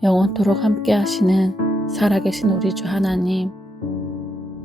영원토록 함께 하시는 살아계신 우리 주 하나님,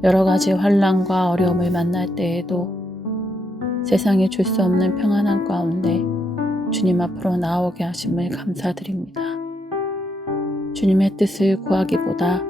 여러 가지 환란과 어려움을 만날 때에도 세상에 줄수 없는 평안한 가운데 주님 앞으로 나오게 하심을 감사드립니다. 주님의 뜻을 구하기보다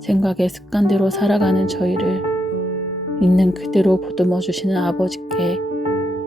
생각의 습관대로 살아가는 저희를 있는 그대로 보듬어 주시는 아버지께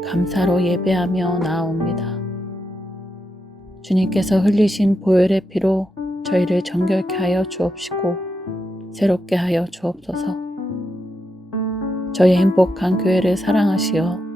감사로 예배하며 나아옵니다. 주님께서 흘리신 보혈의 피로 저희를 정결케 하여 주옵시고 새롭게 하여 주옵소서. 저희 행복한 교회를 사랑하시어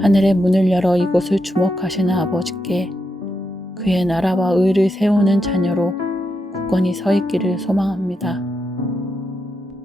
하늘의 문을 열어 이곳을 주목하시는 아버지께 그의 나라와 의를 세우는 자녀로 굳건히 서 있기를 소망합니다.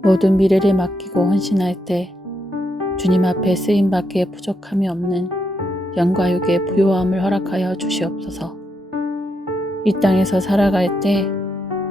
모든 미래를 맡기고 헌신할 때 주님 앞에 쓰임밖에 부족함이 없는 영과 육의 부요함을 허락하여 주시옵소서. 이 땅에서 살아갈 때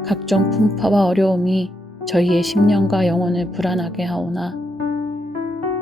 각종 풍파와 어려움이 저희의 심령과 영혼을 불안하게 하오나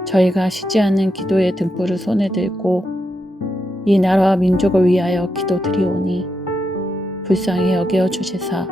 저희가 쉬지 않는 기도의 등불을 손에 들고 이 나라와 민족을 위하여 기도드리오니 불쌍히 여겨 주시사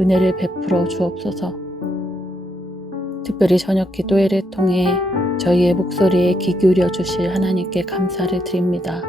은혜를 베풀어 주옵소서. 특별히 저녁 기도회를 통해 저희의 목소리에 귀 기울여 주실 하나님께 감사를 드립니다.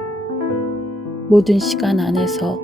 모든 시간 안에서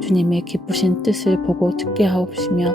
주님의 기쁘신 뜻을 보고 듣게 하옵시며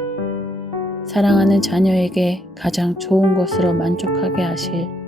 사랑하는 자녀에게 가장 좋은 것으로 만족하게 하실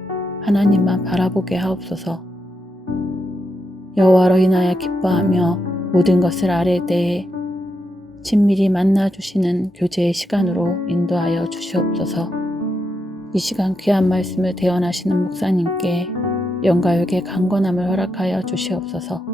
하나님만 바라보게 하옵소서. 여호와로 인하여 기뻐하며 모든 것을 아래 대해 친밀히 만나 주시는 교제의 시간으로 인도하여 주시옵소서. 이 시간 귀한 말씀을 대언하시는 목사님께 영가육의 강건함을 허락하여 주시옵소서.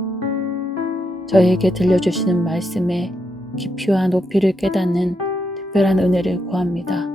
저희에게 들려주시는 말씀에 깊이와 높이를 깨닫는 특별한 은혜를 구합니다.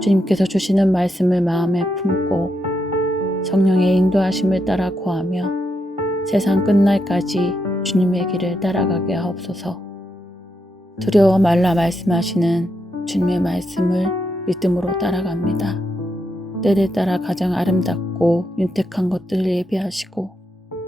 주님께서 주시는 말씀을 마음에 품고 성령의 인도하심을 따라 구하며 세상 끝날까지 주님의 길을 따라가게 하옵소서. 두려워 말라 말씀하시는 주님의 말씀을 믿음으로 따라갑니다. 때를 따라 가장 아름답고 윤택한 것들을 예비하시고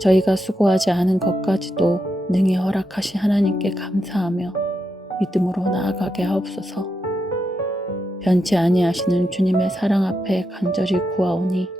저희가 수고하지 않은 것까지도 능히 허락하신 하나님께 감사하며 믿음으로 나아가게 하옵소서. 변치 아니하시는 주님의 사랑 앞에 간절히 구하오니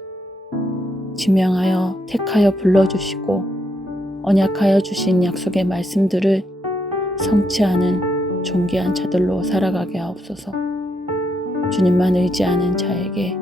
지명하여 택하여 불러주시고 언약하여 주신 약속의 말씀들을 성취하는 존귀한 자들로 살아가게 하옵소서. 주님만 의지하는 자에게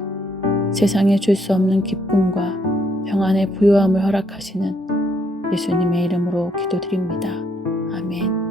세상에 줄 수 없는 기쁨과 평안의 부요함을 허락하시는 예수님의 이름으로 기도드립니다. 아멘.